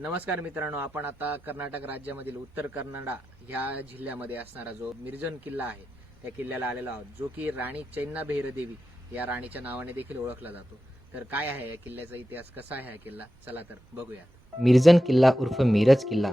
नमस्कार मित्रांनो आपण आता कर्नाटक राज्यामधील उत्तर कन्नडा ह्या जिल्ह्यामध्ये असणारा जो मिर्जन किल्ला आहे त्या किल्ल्याला आलेलो आहोत जो की राणी चैन्ना भैरदेवी या राणीच्या नावाने देखील ओळखला जातो. तर काय आहे या किल्ल्याचा इतिहास कसा आहे हा किल्ला? चला तर बघूयात. मिर्जन किल्ला उर्फ मिरज किल्ला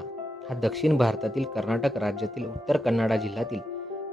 हा दक्षिण भारतातील कर्नाटक राज्यातील उत्तर कन्नडा जिल्ह्यातील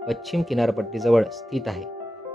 पश्चिम किनारपट्टीजवळ स्थित आहे.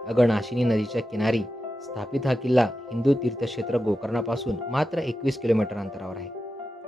अगणाशिनी नदीच्या किनारी स्थापित हा किल्ला हिंदू तीर्थक्षेत्र गोकर्णापासून मात्र एकवीस किलोमीटर अंतरावर आहे.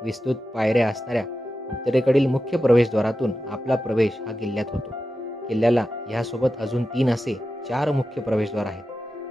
विस्तृत पायऱ्या असणाऱ्या उत्तरेकडील मुख्य प्रवेशद्वारातून आपला प्रवेश हा किल्ल्यात होतो. किल्ल्याला ह्यासोबत अजून तीन असे चार मुख्य प्रवेशद्वार आहेत.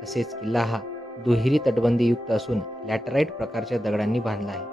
तसेच किल्ला हा दुहेरी तटबंदीयुक्त असून लॅटराईट प्रकारच्या दगडांनी बांधला आहे.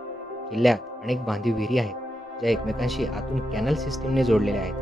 किल्ल्यात अनेक बांधीव विहिरी आहेत ज्या एकमेकांशी आतून कॅनल सिस्टीमने जोडलेल्या आहेत.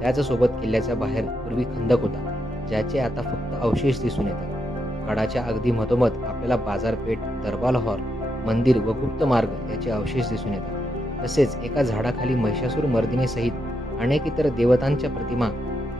त्याच्यासोबत किल्ल्याच्या बाहेर पूर्वी खंदक होता ज्याचे आता फक्त अवशेष दिसून येतात. गडाच्या अगदी मधोमध आपल्याला बाजारपेठ दरबार हॉल मंदिर व गुप्त मार्ग याचे अवशेष दिसून येतात. तसेच एका झाडाखाली महिषासूर मर्दिनीसहित अनेक इतर देवतांच्या प्रतिमा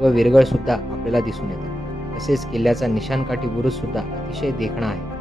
व विरगळ सुद्धा आपल्याला दिसून येतात. तसेच किल्ल्याचा निशाणकाठी बुरुज सुद्धा अतिशय देखणा आहे.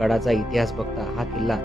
गडाचा इतिहास बघता हा किल्ला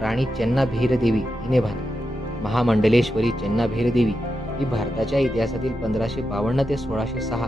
राणी चेन्ना देवी हिने बांधला. महामंडलेश्वरी चेन्ना ही भारताच्या इतिहासातील पंधराशे बावन्न ते सोळाशे सहा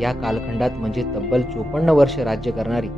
या कालखंडात म्हणजे तब्बल चोपन्न वर्ष राज्य करणारी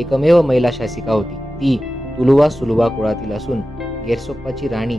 एकमेव महिला शासिका होती. ती तुलुवा सुलुवा कुळातील असून गेरसोप्पाची राणी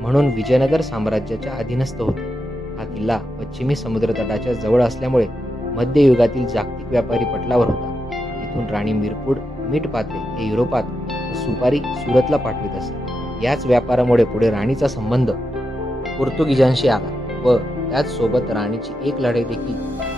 म्हणून विजयनगर साम्राज्याच्या अधीनस्थ होती. हा किल्ला पश्चिमी समुद्रतटाच्या जवळ असल्यामुळे मध्ययुगातील जागतिक व्यापारी पटलावर होता. येथून राणी मिरपूड मीठ पात्रे हे युरोपात सुपारी सुरतला पाठवित असे. याच व्यापारामुळे पुढे राणीचा संबंध पोर्तुगीजांशी आला व त्याच सोबत राणीची एक लढाई देखील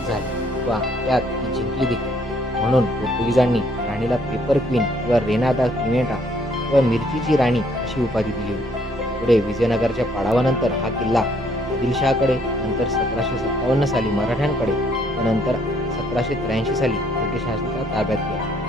झाली व त्यात ती जिंकली देखील. म्हणून पोर्तुगीजांनी राणीला पेपर क्वीन किंवा रेनादा किमेटा किंवा मिरचीची राणी अशी उपाधी दिली होती. पुढे विजयनगरच्या पाडावानंतर हा किल्ला आदिलशहाकडे नंतर सतराशे सत्तावन्न साली मराठ्यांकडे व नंतर सतराशे त्र्याऐंशी साली ब्रिटिशांच्या ताब्यात गेला.